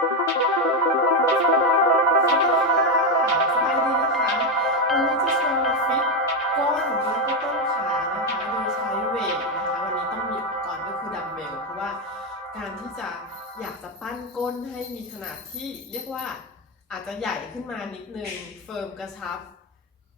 ก้นและก็ต้นขานะคะโดยใช้เวทนะคะวันนี้ต้องมีอุปกรณ์ก็คือดัมเบลเพราะว่าการที่จะอยากจะปั้นก้นให้มีขนาดที่เรียกว่าอาจจะใหญ่ขึ้นมานิดนึงเฟิร์มกระชับ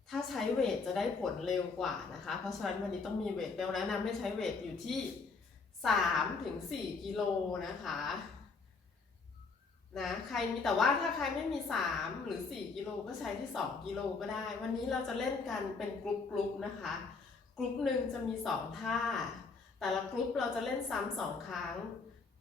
ถ้าใช้เวทจะได้ผลเร็วกว่านะคะ เพราะฉะนั้นวันนี้ต้องมีเวทเบลแนะนำให้ใช้เวทอยู่ที่3ถึง4กิโลนะคะ นะใครมีแต่ว่าถ้าใครไม่มี 3 หรือ 4 กิโลก็ใช้ที่ 2 กิโลก็ได้ วันนี้เราจะเล่นกันเป็นกรุ๊ปกรุ๊ปนะคะ กรุ๊ปหนึ่งจะมี 2 ท่า แต่ละกรุ๊ปเราจะเล่นซ้ำสองครั้ง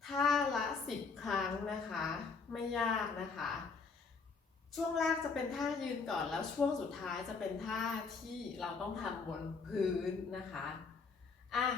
ท่าละ 10 ครั้งนะคะ ไม่ยากนะคะ ช่วงแรกจะเป็นท่ายืนก่อนแล้วช่วงสุดท้ายจะเป็นท่าที่เราต้องทำบนพื้นนะคะอะ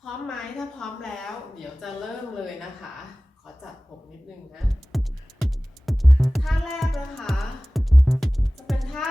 พร้อมไหมถ้าพร้อมแล้ว เดี๋ยวจะเริ่มเลยนะคะ ขอจัดผมนิดนึงนะ ท่าแรกนะคะ จะเป็นท่า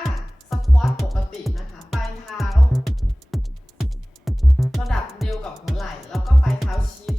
สควอตปกตินะคะ ปลายเท้า ระดับเดียวกับหัวไหล่ แล้วก็ปลายเท้าชี้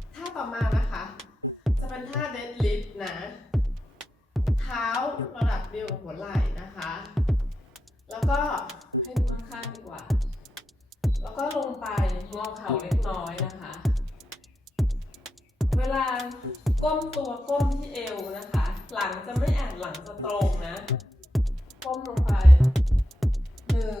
หนึ่ง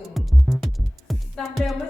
ดัมเบลไม่อ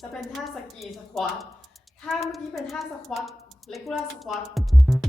จะเป็นท่าสกีสควอตท่าเมื่อกี้เป็นท่าสควอตเลกูล่าสควอต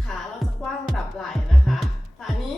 ขาเราจะกว้างระดับไหล่นะคะแต่อันนี้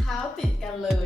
เท้าติดกันเลย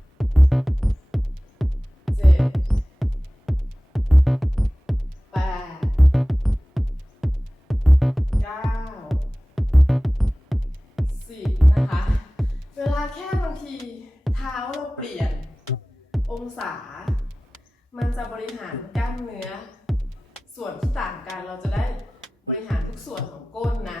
ก้นนะ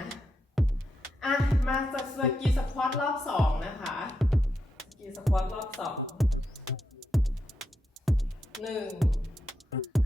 อะ มาจากสกีสควอตรอบสองนะคะสกีสควอตรอบสองหนึ่ง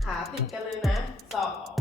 ขาติดกันเลยนะสอง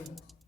Amen.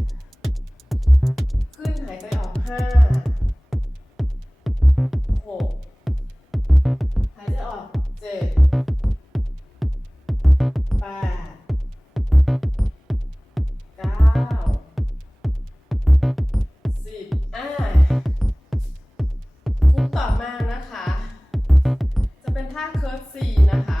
ท่าเคิร์ฟซีนะคะ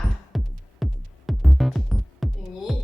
อย่างนี้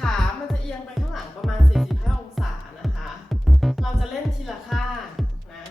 ขามันจะเอียงไปข้างหลังประมาณ 45 องศานะคะ เราจะเล่นทีละข้างนะ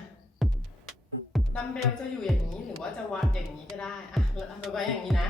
ดัมเบลจะอยู่อย่างนี้หรือว่าจะวัดอย่างนี้ก็ได้อะเราไว้อย่างนี้นะ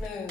หนึ่ง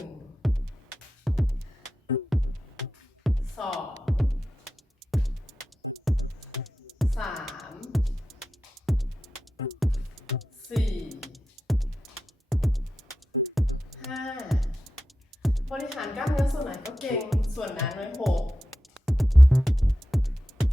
บริหารกล้ามเนื้อส่วนไหนก็เก่ง ส่วนนั้นน้อยหก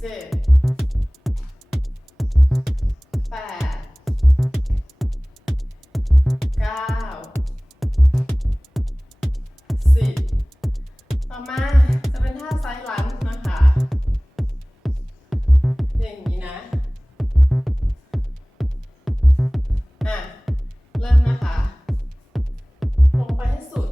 เจ็ด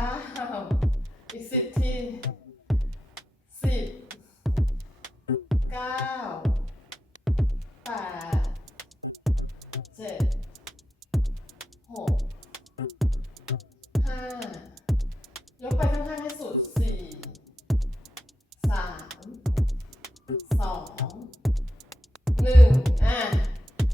เก้าอีก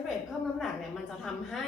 เวทเพิ่มน้ำหนักเนี่ยมันจะทำให้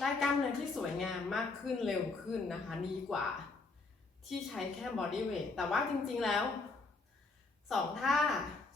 ได้กล้ามเนื้อที่สวยงามมากขึ้นเร็วขึ้นนะคะดีกว่าที่ใช้แค่บอดี้เวทแต่ว่าจริงๆแล้วสองท่า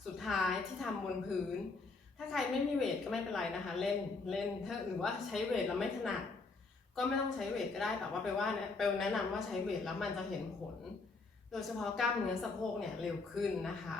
สุดท้ายที่ทำบนพื้น ถ้าใครไม่มีเวทก็ไม่เป็นไรนะคะ เล่นเล่นถ้าหรือว่าใช้เวทแล้วไม่ถนัดก็ไม่ต้องใช้เวทก็ได้แต่ว่าไปว่านะเปลแนะนำว่าใช้เวทแล้วมันจะเห็นผล โดยเฉพาะกล้ามเนื้อสะโพกเนี่ยเร็วขึ้นนะคะ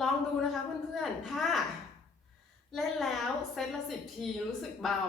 ลองดูนะคะเพื่อนๆถ้า เล่นแล้วเซตละ10ทีรู้สึกเบา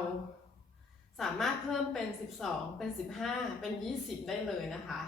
สามารถเพิ่มเป็น 12 เป็น 15 เป็น 20 ได้เลยนะคะ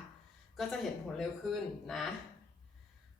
ก็จะเห็นผลเร็วขึ้นนะ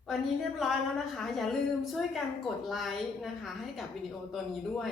วันนี้เรียบร้อยแล้วนะคะ อย่าลืมช่วยกันกดไลค์นะคะ ให้กับวิดีโอตัวนี้ด้วย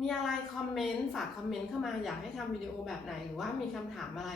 มีอะไรคอมเมนต์ฝากคอมเมนต์เข้ามาอยากให้ทำวิดีโอแบบไหนหรือว่ามีคำถามอะไร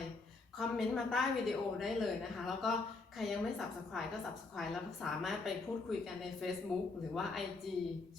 คอมเมนต์มาใต้วิดีโอได้เลยนะคะ แล้วก็ใครยังไม่ subscribe ก็ subscribe แล้วสามารถไปพูดคุยกันใน Facebook หรือว่า IG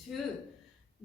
ชื่อ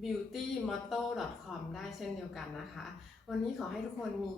beautymotto.com ได้เช่นเดียวกันนะคะ วันนี้ขอให้ทุกคนมี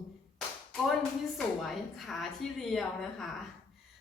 ก้นที่สวยขาที่เรียวนะคะ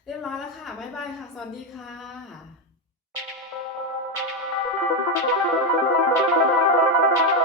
เรียบร้อยแล้วค่ะ บ๊ายบายค่ะ สวัสดีค่ะ